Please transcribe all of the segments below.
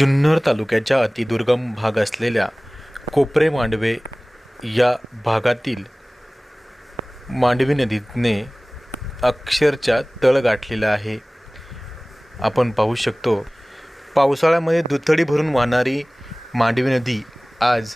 जुन्नर तालुक्याच्या अतिदुर्गम भाग असलेल्या कोपरे मांडवे या भागातील मांडवी नदीने अक्षरच्या तळ गाठलेला आहे. आपण पाहू शकतो पावसाळ्यामध्ये दुथडी भरून वाहणारी मांडवी नदी आज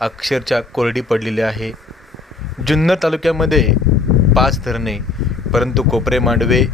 अक्षरच्या कोरडी पडलेली आहे. जुन्नर तालुक्यामध्ये पाच धरणे परंतु कोपरे मांडवे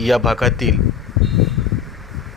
या भागातील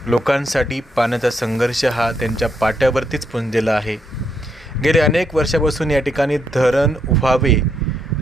लोकांसाठी पाण्याचा संघर्ष हा त्यांच्या पाट्यावरतीच पुंजलेला आहे. गेले अनेक वर्षापासून या ठिकाणी धरण व्हावे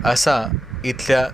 असा इथल्या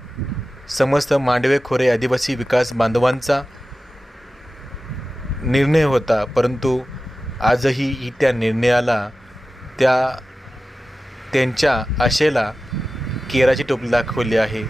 समस्त मांडवे खोरे आदिवासी विकास बांधवांचा निर्णय होता. परंतु आजही ही त्या निर्णयाला त्या त्यांच्या आशेला केराची टोपली दाखवली आहे.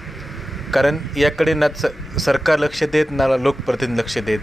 कारण याकडे ना स सरकार लक्ष देत ना लोकप्रतिनिधी लक्ष देत.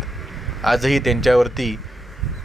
आजही त्यांच्यावरती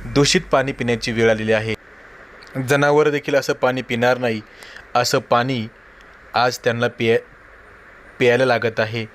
दूषित पाणी पिण्याची वेळ आलेली आहे. जनावरं देखील असं पाणी पिणार नाही असं पाणी आज त्यांना पिया प्यायला लागत आहे.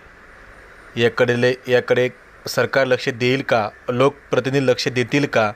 याकडे याकडे सरकार लक्ष देईल का? लोकप्रतिनिधी लक्ष देतील का?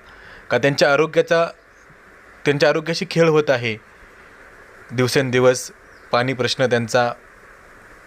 का त्यांच्या आरोग्याचा त्यांच्या आरोग्याशी खेळ होत आहे? दिवसेंदिवस पाणी प्रश्न त्यांचा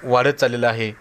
वाढत चाललेला आहे.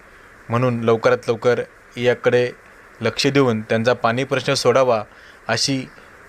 म्हणून लवकरात लवकर याकडे लक्ष देऊन त्यांचा पाणी प्रश्न सोडावा अशी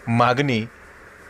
मागणी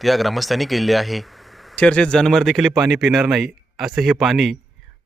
त्या ग्रामस्थांनी केलेली आहे. अक्षरशः जनावर देखील पाणी पिणार नाही असं हे पाणी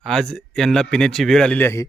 आज यांना पिण्याची वेळ आलेली आहे.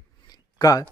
का?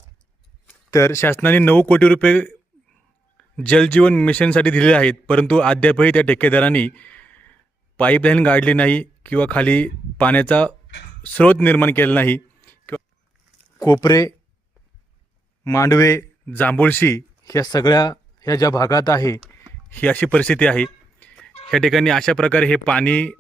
तर शासनाने नऊ कोटी रुपये जलजीवन मिशनसाठी दिलेले आहेत परंतु अद्यापही त्या ठेकेदारांनी पाईपलाईन गाडली नाही किंवा खाली पाण्याचा स्रोत निर्माण केला नाही. किंवा कोपरे मांडवे जांभुळशी ह्या सगळ्या ह्या ज्या भागात आहे ही अशी परिस्थिती आहे. ह्या ठिकाणी अशा प्रकारे हे पाणी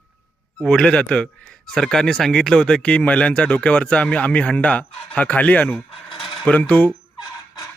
ओढलं जातं. सरकारने सांगितलं होतं की महिलांचा डोक्यावरचा आम्ही आम्ही हंडा हा खाली आणू. परंतु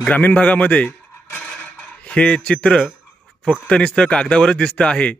ग्रामीण भागामध्ये हे चित्र फक्त नुसतं कागदावरच दिसतं आहे.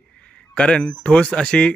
कारण ठोस अशी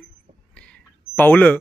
पावलं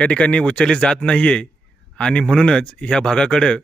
या ठिकाणी उचलली जात नाही आहे आणि म्हणूनच ह्या भागाकडं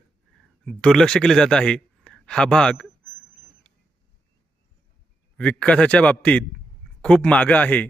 दुर्लक्ष केले जात आहे. हा भाग विकासाच्या बाबतीत खूप मागं आहे.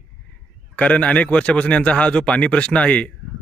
कारण अनेक वर्षापासून यांचा हा जो पाणी प्रश्न आहे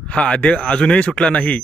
हा आधी अजूनही सुटला नाही.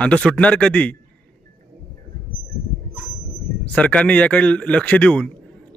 आणि तो सुटणार कधी? सरकारने याकडे लक्ष देऊन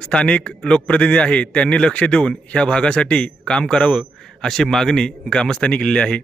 स्थानिक लोकप्रतिनिधी आहे त्यांनी लक्ष देऊन ह्या भागासाठी काम करावं अशी मागणी ग्रामस्थांनी केलेली आहे.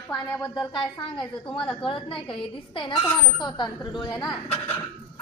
पाण्याबद्दल काय सांगायचं तुम्हाला कळत नाही का? हे दिसतंय ना तुम्हाला स्वतंत्र डोळ्याना?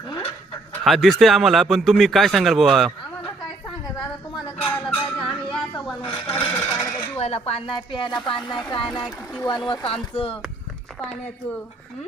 हं? हा दिसते आम्हाला पण तुम्ही काय सांगाल बाबा आम्हाला काय सांगायचं? आता तुम्हाला कळायला पाहिजे आम्ही याचं वनवास काढतो पाण्याला जुवायला पाणी नाही प्यायला पाणी नाही काय नाही किती वनवास आमचं. पाण्याचं हं?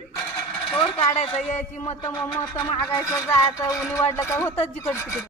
कोण काढायचं? यायची मत मत मागायचं जायचं उन्ही वाढलं काय होतच जिकड तिकड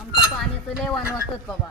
आमचं पाण्याचं लय वनवासच बाबा.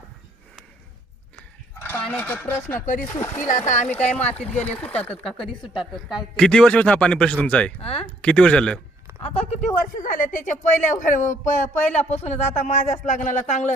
पाण्याचा प्रश्न कधी सुटतील? आता आम्ही काय मातीत गेले सुटातच का? कधी सुटातच काय ते? किती वर्षापासून हा पाणी प्रश्न तुमचा आहे? हं? किती वर्ष झालं? आता किती वर्ष झाले? त्याच्या पहिल्या प- पहिल्यापासूनच आता माझ्याच लग्नाला चांगलं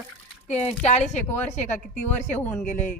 ते चाळीस एक वर्ष का किती वर्ष होऊन गेले?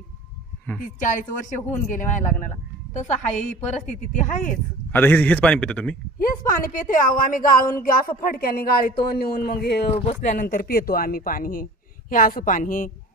तीस चाळीस वर्ष होऊन गेले माझ्या लग्नाला. तसं आहे ही परिस्थिती ती आहेच. आता हेच पाणी पिता तुम्ही? हेच पाणी पिते अहो आम्ही गाळून असं फडक्याने गाळीतो नेऊन मग हे बसल्यानंतर पितो आम्ही पाणी हे. हे असं पाणी हे.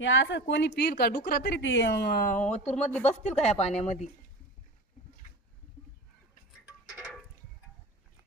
हे असं कोणी पिईल का डुकरं तरी ती ओतूर मधली बसतील का ह्या पाण्यामध्ये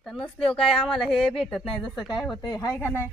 तर नसले काय आम्हाला हे भेटत नाही जसं काय होतंय हाय का नाही?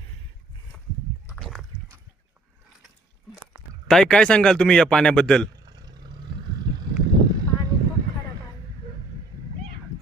ताई काय सांगाल तुम्ही या पाण्याबद्दल? पाणी खूप खराब आहे.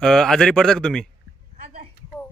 अ, आजारी पडता का तुम्ही? हो.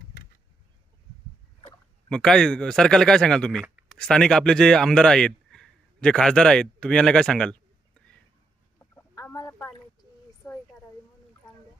मग काय सरकारला काय सांगाल तुम्ही? स्थानिक आपले जे आमदार आहेत जे खासदार आहेत तुम्ही यांना काय सांगाल? आम्हाला पाण्याची सोय करावी म्हणून सांगा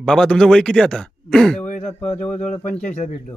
बाबा तुमचं वय किती आता? प- जवळजवळ पंच्याऐंशीला भेटलो.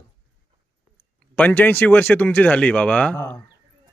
पंच्याऐंशी वर्ष तुमची झाली बाबा. हा.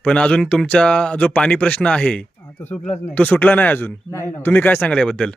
पण अजून तुमचा जो पाणी प्रश्न आहे आता सुटलाच नाही. तो सुटला नाही अजून. नाही ना तुम्ही काय सांगाल याबद्दल?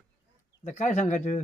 आता काय सांगायचं?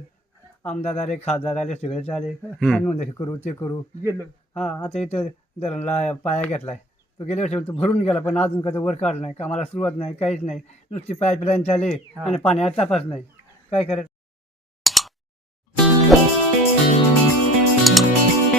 आमदार आले खासदार आले सगळेच आले आणून हे करू ते करू. गेलो. हा आता इथं धरणला पाया घेतलाय. तो गेल्या वर्षी तो भरून गेला पण अजून कधी वर काढला नाही. कामाला सुरुवात नाही काहीच नाही. नुसती पाईपलाईन चाले आणि पाण्याचा तपास नाही. काय करायचं